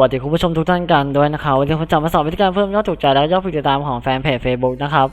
วัสดีคุณผู้ชมทุกท่านกันด้วยนะครับวันนี้ผมจะมาสอนวิธีการเพิ่มยอดถูกใจและยอดผู้ติดตามของแฟนเพจ Facebook นะครับ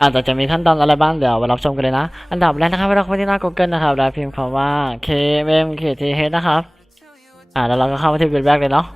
อาจจะจะมีขั้นตอนอะไรบ้างเดี๋ยวมารับชมกันเลยนะ อันดับแรกนะครับเราเข้าไปที่หน้า Google นะครับแล้วพิมพ์คำว่า KMM KTH นะครับอ่าแล้วเราก็เข้าไปที่เว็บแรกเลยเนาะ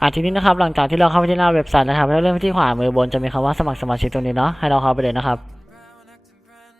อ่าทีนี้นะครับหลังจากที่เราเข้าไปที่หน้าเว็บไซต์นะครับแล้วเริ่มที่ขวามือบนจะมีคำว่าสมัครสมาชิกตรงนี้เนาะให้เราเข้าไปเลยนะครับ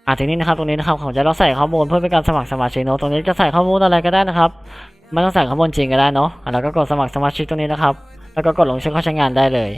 อ่าทีนี้นะครับตรงนี้นะครับของจะเราใส่ข้อมูลเพื่อเป็นการสมัครสมาชิกเนาะตรงนี้จะใส่ข้อมูลอะไรก็ได้นะครับ ไม่ต้องใส่ข้อมูลจริงก็ได้เนาะแล้วก็กดสมัครสมาชิกตรงนี้นะครับ แล้วก็กดลงชื่อเข้าใช้งานได้เลย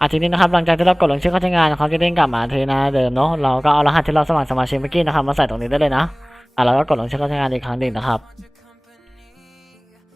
อะทีนี้นะครับหลังจากที่เรากดลงชื่อเข้าใช้งานนะครับจะเด้งกลับมาที่หน้าเดิมเนาะเราก็เอารหัสที่เราสมัครสมาชิกเมื่อกี้นะครับมาใส่ตรงนี้ได้เลยนะอะแล้วก็กดลงชื่อเข้าใช้งานอีกครั้งหนึ่งนะครับ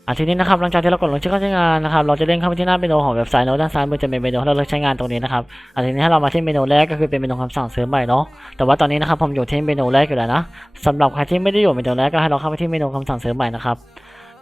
อะทีนี้นะครับหลังจากที่เรากดลงชื่อเข้าใช้งานนะครับเราจะเด้งเข้าไปที่หน้าเมนูของเว็บไซต์เนาะด้านซ้ายมือจะเป็นเมนูให้เราเลือกใช้งานตรงนี้นะครับอะทีนี้ถ้าเรามาที่เมนูแรกก็คือเป็นเมนูคำสั่งซื้อใหม่เนาะแต่ว่าตอนนี้นะครับผมอยู่ที่เมนูแรกอยู่แล้วนะสำหรับใครที่ไม่ได้อยู่เมนูแรกก็ให้เราเข้าไปที่เมนูคำสั่งซื้อใหม่นะครับ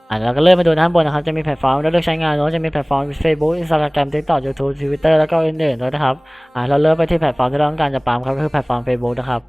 อ่าแล้วก็เลื่อนมาดูด้านบนนะครับจะมีแพลตฟอร์มแล้วเลือกใช้งานเนาะจะมีแพลตฟอร์ม Facebook Instagram TikTok YouTube Twitter แล้วก็อื่นๆด้วยนะครับอ่าเราเลือกไปที่แพลตฟอร์มที่เราต้องการจะปามครับก็คือแพลตฟอร์ม Facebook นะครับ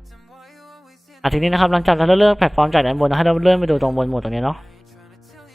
อ่าทีนี้นะครับหลังจากเราเลือกแพลตฟอร์มจากด้านบนนะให้เราเลื่อนไปดูตรงบนหมวดตรงนี้เนาะ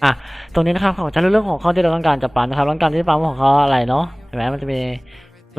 อะตรงนี้นะครับของจะเรื่องของข้อที่เราต้องการจะปามนะครับต้องการที่ปามของข้ออะไรเนาะเห็นไหมมันจะมี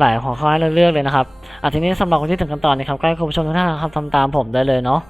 หลายหัวข้อให้เราเลือกเลยนะครับอะทีนี้สำหรับคนที่ถึงขั้นตอนนี้ครับก็ให้คุณผู้ชมทุกท่านนะครับทำตามผมได้เลยเนาะ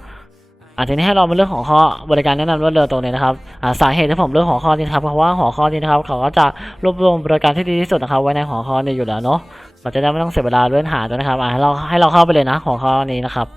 อะทีนี้ให้เรามาเรื่องของข้อบริการแนะนำรวดเร็วตรงนี้นะครับอ่าสาเหตุที่ผมเลือกหัวข้อนี้นครับเพราะว่าหัวข้อนี้นะครับเขาก็จะรวบรวมบริการที่ดีที่สุดนะครับไว้ในหัวข้อนี้อยู่แล้วเนาะเราจะได้ไม่ต้องเสียเวลาเลื่อนหาด้วยนะครับอ่าให้เราให้เราเข้าไปเลยนะหัวข้อนี้นะครับ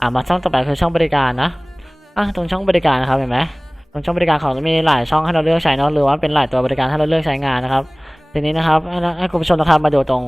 อ่ามาช่องต่อไปคือช่องบริการนะอะตรงช่องบริการนะครับเห็นไหม ตรงช่องบริการเขาจะมีหลายช่องให้เราเลือกใช้เนาะหรือว่าเป็นหลายตัวบริการให้เราเลือกใช้งานนะครับทีนี้นะครับให้ให้คุณผู้ชมนะครับมาดูตรง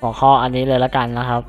หัวข้ออันนี้เลยละกันนะครับ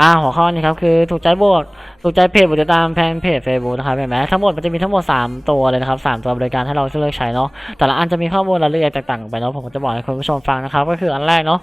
อ่าหัวข้อนี้ครับคือถูกใจบวกถูกใจเพจบทติดตามแฟนเพจ Facebook นะครับเห็นไหมทั้งหมดมันจะมีทั้งหมด 3 ตัวเลยนะครับ3ตัวบริการให้เราเลือกใช้เนาะแต่ละอันจะมีข้อมูลรายละเอียดต่างกันไปเนาะผมจะบอกให้คุณผู้ชมฟังนะครับ ก็คืออันแรกเนาะ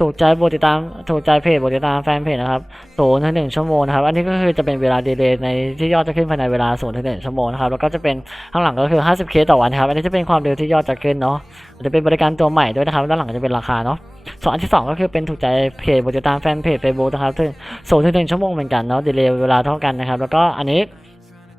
ถูกใจโบติดตามถูกใจเพจโบติดตามแฟนเพจนะครับศูนย์ถึงหนึ่งชั่วโมงนะครับ อันนี้ก็คือจะเป็นเวลาดีเลย์ในที่ยอดจะขึ้นภายในเวลาศูนย์ถึงหนึ่งชั่วโมงนะครับ แล้วก็จะเป็นข้างหลังก็คือ 50k ต่อวันครับ อันนี้จะเป็นความเร็วที่ยอดจะขึ้นเนาะจะเป็นบริการตัวใหม่ด้วยนะครับ ด้านหลังจะเป็นราคาเนาะส่วนอันที่สองก็คือเป็นถูกใจเพจโบติดตามแฟนเพจ Facebook นะครับซึ่งศูนย์ถึงหนึ่งชั่วโมงเหมือนกันเนาะดีเลย์เวลาเท่ากันนะครับ แล้วก็อันนี้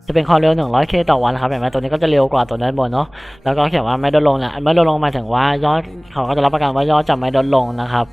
จะเป็นความเร็ว 100k ต่อวันครับเห็นไหมตัวนี้ก็จะเร็วกว่าตัวด้านบนเนาะ แล้วก็เขียนว่าไม่ลดลงนะไม่ลดลงหมายถึงว่ายอดเขาก็จะรับประกันว่ายอดจะไม่ลดลงนะครับ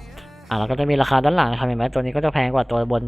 อ่าแล้วก็จะมีราคาด้านหลังนะครับเห็นไหมตัวนี้ก็จะแพงกว่าตัวบน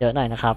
เยอะหน่อยนะครับ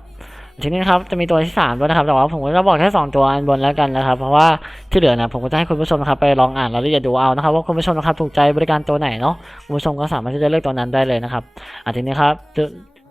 ทีนี้นะครับจะมีตัวที่สามด้วยนะครับแต่ว่าผมก็จะบอกแค่สองตัวอันบนแล้วกันนะครับ เพราะว่าที่เหลือนะผมก็จะให้คุณผู้ชมนะครับไปลองอ่านรายละเอียดดูเอานะครับว่าคุณผู้ชมนะครับถูกใจบริการตัวไหนเนาะคุณผู้ชมก็สามารถที่จะเลือกตัวนั้นได้เลยนะครับอ่าทีนี้ครับ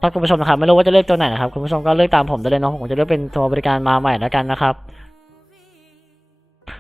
ถ้าคุณผู้ชมนะครับไม่รู้ว่าจะเลือกตัวไหนนะครับคุณผู้ชมก็เลือกตามผมได้เลยเนาะผมจะเลือกเป็นตัวบริการมาใหม่แล้วกันนะครับ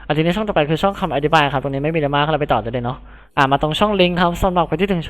อันทีนี้ช่องต่อไปคือช่องคำอธิบายครับตรงนี้ไม่มีอะไรมากเราไปต่อได้เลยเนาะอ่ามาตรงช่องลิงก์ครับสำหรับคนที่ถึง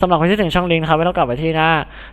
สำหรับคนที่ถึงช่องลิงก์นะครับไม่ต้องกลับไปที่หน้า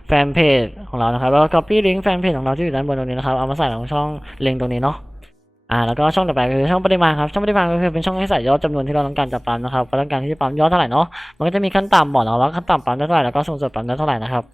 แฟนเพจของเรานะครับแล้วก็ copy ลิงก์แฟนเพจของเราที่อยู่ด้านบนตรงนี้นะครับเอามาใส่ลงช่องลิงก์ตรงนี้เนาะอ่าแล้วก็ช่องต่อไปคือช่องปริมาณครับช่องปริมาณก็คือเป็นช่องให้ใส่ยอดจำนวนที่เราต้องการจะปั๊มนะครับเราต้องการที่จะปั๊มยอดเท่าไหร่เนาะมันก็จะมีขั้นต่ำบอกเนาะว่าขั้นต่ำปั๊มได้เท่าไหร่แล้วก็สูงสุดปั๊มได้เท่าไหร่นะครับ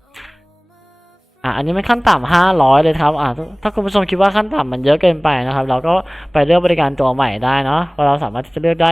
อะอันนี้มันขั้นต่ำห้าร้อยเลยครับอ่าถ้าคุณผู้ชมคิดว่าขั้นต่ำมันเยอะเกินไปนะครับ เราก็ไปเลือกบริการตัวใหม่ได้เนาะเราสามารถที่จะเลือกได้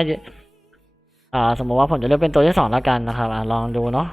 อ่าสมมติว่าผมจะเลือกเป็นตัวที่สองแล้วกันนะครับอ่าลองดูเนาะ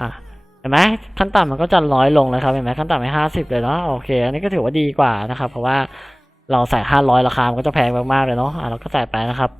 อะเห็นไหมขั้นต่ำมันก็จะร้อยลงเลยครับเห็นไหมขั้นต่ำไปห้าสิบเลยเนาะโอเค อันนี้ก็ถือว่าดีกว่านะครับ เพราะว่าเราใส่ห้าร้อยราคามันก็จะแพงมากๆเลยเนาะอ่าเราก็ใส่ไปนะครับ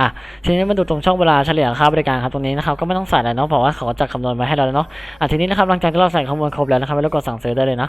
อะทีนี้มาดูตรงช่องเวลาเฉลี่ยค่าบริการครับตรงนี้นะครับก็ไม่ต้องใส่อะไรเนาะเพราะว่าเขาจะคำนวณมาให้เราแล้วเนาะอะทีนี้นะครับหลังจากที่เราใส่ข้อมูลครบแล้วนะครับเรากดสั่งซื้อได้เลยนะ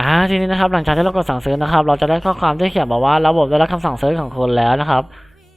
อ่าทีนี้นะครับหลังจากที่เรากดสั่งซื้อนะครับ เราจะได้ข้อความที่เขียนบอกว่าระบบได้รับคำสั่งซื้อของคุณแล้วนะครับ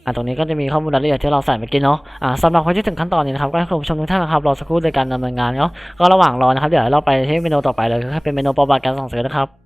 อ่าตรงนี้ก็จะมีข้อมูลรายละเอียดที่เราใส่เมื่อกี้เนาะอ่าสำหรับคนที่ถึงขั้นตอนนี้นะครับก็ให้คุณผู้ชมทุกท่านนะครับรอสักครู่ในการดำเนินงานเนาะก็ระหว่างรอนะครับเดี๋ยวเราไปที่เมนูต่อไปเลยก็คือเป็นเมนูประวัติการสั่งซื้อนะครับ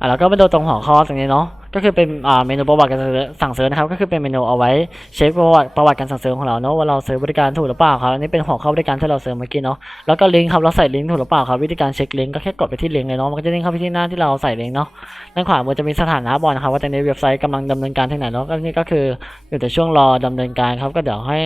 อ่าแล้วก็ไปดูตรงหัวข้อตรงนี้เนาะก็คือเป็นอ่าเมนูประวัติการสั่งซื้อนะครับ ก็คือเป็นเมนูเอาไว้เช็คประวัติประวัติการสั่งซื้อของเราเนาะว่าเราซื้อบริการถูกหรือเปล่าครับอันนี้เป็นหัวข้อบริการที่เราซื้อเมื่อกี้เนาะแล้วก็ลิงก์ครับเราใส่ลิงก์ถูกหรือเปล่าครับวิธีการเช็คลิงก์ก็แค่กดไปที่ลิงก์เลยเนาะมันก็จะลิงก์เข้าไปที่หน้าที่เราใส่ลิงก์เนาะด้านขวามือจะมีสถานะบอกนะครับว่าตอนนี้เว็บไซต์กำลังดำเนินการที่ไหนเนาะก็นี่ก็คืออยู่ในช่วงรอดำเนินการครับก็เดี๋ยวให้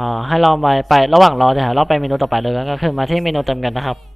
อ่าให้เราไปไประหว่างรอเดี๋ยวเราไปเมนูต่อไปเลยก็คือมาที่เมนูเติมเงินนะครับ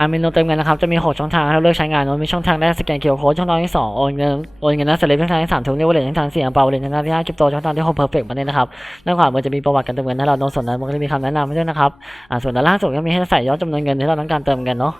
อาเมนูเติมเงินนะครับ จะมี 6 ช่องทางให้เราเลือกใช้งานเนอะมีช่องทางแรกสแกนเคอร์โค้ดช่องทางที่2โอนเงินโอนเงินนะเสร็จช่องทางที่3ทุนเรียกว่าเหรียญช่องทางที่4อังเปาเหรียญช่องทางที่5คริปโตช่องทางที่6เพอร์เฟกต์มาเนี่ยนะครับด้านขวามันจะมีประวัติการเติมเงินให้เราโน้ตส่วนนั้นมันก็จะมีคำแนะนำให้ด้วยนะครับอ่าส่วนด้านล่างสุดก็มีให้ใส่ยอดจำนวนเงินที่เราต้องการเติมเงินเนาะ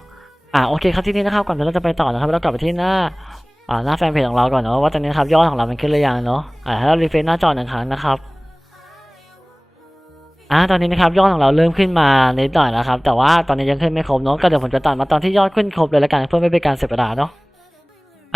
อ่าโอเคครับที่นี้นะครับก่อนที่เราจะไปต่อนะครับเรากลับไปที่หน้าอ่าหน้าแฟนเพจของเราก่อนเนาะว่าตอนนี้นะครับยอดของเรามันขึ้นหรือยังเนาะอ่าให้เรารีเฟรชหน้าจอหนึ่งครั้งนะครับ อ่าตอนนี้นะครับยอดของเราเริ่มขึ้นมานิดหน่อยนะครับ แต่ว่าตอนนี้ยังขึ้นไม่ครบเนาะก็เดี๋ยวผมจะตัดมาตอนที่ยอดขึ้นครบเลยละกันเพื่อไม่เป็นการเสียเวลาเนาะ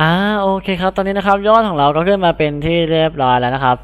อ่าโอเคครับ ตอนนี้นะครับยอดของเราก็ขึ้นมาเป็นที่เรียบร้อยแล้วนะครับ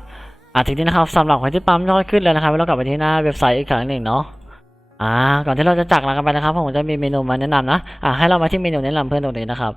อ่าทีนี้นะครับสำหรับคนที่ปั๊มยอดขึ้นแล้วนะครับเรากลับไปที่หน้าเว็บไซต์อีกครั้งหนึ่งเนาะอ่าก่อนที่เราจะจากลากันไปนะครับผมจะมีเมนูมาแนะนำนะอ่าให้เรามาที่เมนูแนะนำเพื่อนตรงนี้นะครับ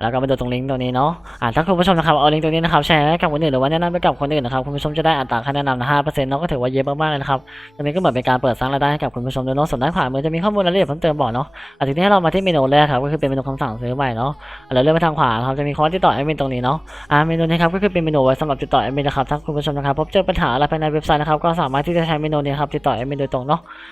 แล้วก็มาดูตรงลิงก์ตรงนี้เนาะอ่าถ้าคุณผู้ชมนะครับเอาลิงก์ตรงนี้นะครับแชร์ให้กับคนอื่นหรือว่าแนะนำไปกับคนอื่นนะครับคุณผู้ชมจะได้อัตราค่าแนะนำนะห้าเปอร์เซ็นต์เนาะก็ถือว่าเยอะมากๆเลยนะครับตรงนี้ก็เหมือนเป็นการเปิดสร้างรายได้ให้กับคุณผู้ชมด้วยเนาะส่วนด้านขวามือจะมีข้อมูลรายละเอียดเพิ่มเติมบอกเนาะอ่าทีนี้ให้เรามาที่เมนูแรกครับก็คือเป็นเมนูคำสั่งซื้อใหม่เนาะแล้วเลื่อนไปทางขวาครับจะมีคอร์สที่ต่อแอดมินตรงนี้เนาะอ่าเมนูนี้ครับก็คือเป็นเมนูไว้สำหรับติดต่อแอดมินนะครับถ้าคุณผู้ชมนะครับพบเจอปัญหาอะไรภายในเว็บไซต์นะครับก็สามารถที่จะใช้เมนูนี้ครับติดต่อแอดมินโดยตรงเนาะ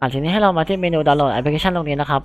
อ่าทีนี้ให้เรามาที่เมนูดาวน์โหลดแอปพลิเคชันตรงนี้นะครับ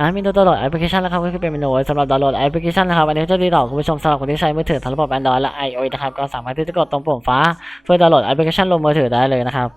อ่ามนูดาวโหลดแอปพลิเคชันนะครับก็คือเป็นเมนูสำหรับดาวน์โหลดแอปพลิเคชันนะครับอันนี้จะดีต่อคุณผู้ชมสำหรับคนที่ใช้มือถือทั้งระบบ Android และ iOS นะครับก็สามารถที่จะกดตรงปุ่มฟ้า เพื่อดาวน์โหลดแอปพลิเคชันลงมือถือได้เลยนะครับ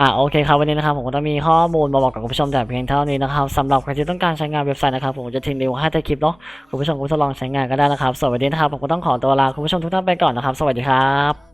อ่าโอเคครับวันนี้นะครับผมก็จะมีข้อมูลมาบอกกับคุณผู้ชมแต่เพียงเท่านี้นะครับสำหรับใครที่ต้องการใช้งานเว็บไซต์นะครับผมจะทิ้งลิงก์ให้ใต้คลิปเนาะคุณผู้ชมก็ทดลองใช้งานก็ได้นะครับสวัสดีนะครับผมก็ต้องขอตัวลาคุณผู้ชมทุกท่านไปก่อนนะครับ สวัสดีครับ